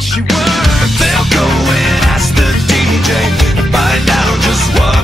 she. They'll go the DJ just what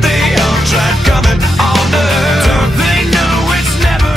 they all tried know it's never.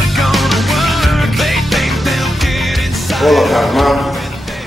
Hola Panama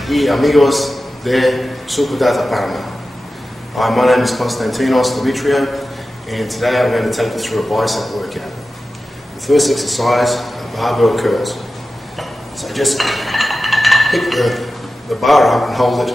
y amigos de Superdata Panama. Hi, my name is Konstantinos Dimitrio and today I'm going to take you through a bicep workout. The first exercise are barbell curls. So just pick the, the bar up and hold it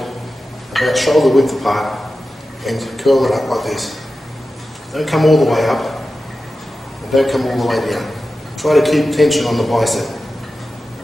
about shoulder width apart and curl it up like this. Don't come all the way up and don't come all the way down. Try to keep tension on the bicep.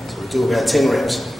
So we do about 10 reps.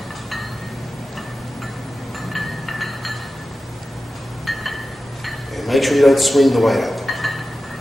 And make sure you don't swing the weight up.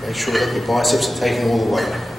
Make sure that your biceps are taking all the weight.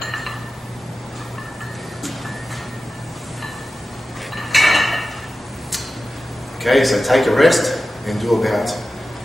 Okay, so take a rest and do about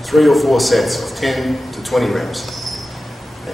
three or four sets of 10 to 20 reps.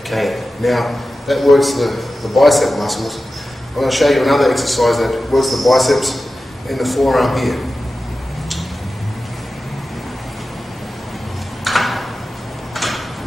Okay, now that works the, the bicep muscles. I'm going to show you another exercise that works the biceps and the forearm here.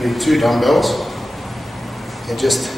You need two dumbbells and just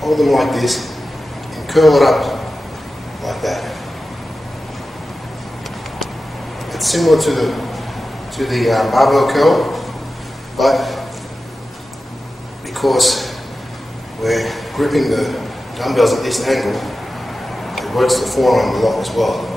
hold them like this and curl it up like that. It's similar to the to the uh, barbell curl, but because we're gripping the dumbbells at this angle, it works the forearm a lot as well.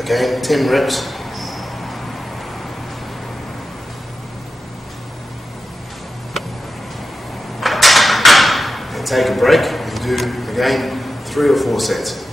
Again, 10 reps. And take a break and do again three or four sets.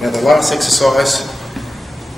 Now the last exercise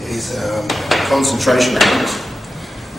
is um, concentration curls.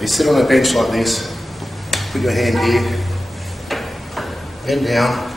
You sit on a bench like this, put your hand here, bend down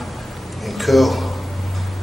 and curl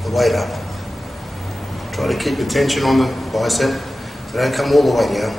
the weight up. Try to keep the tension on the bicep so don't come all the way down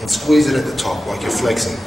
and squeeze it at the top like you're flexing.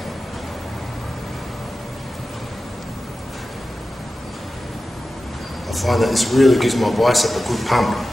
I find that this really gives my bicep a good pump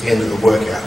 the end of the workout.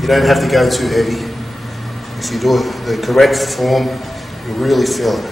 You don't have to go too heavy. If you do the correct form, you really feel it.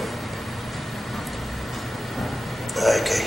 Okay.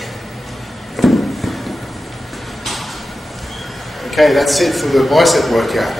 Okay, that's it for the bicep workout.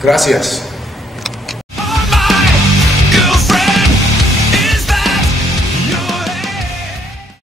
Gracias.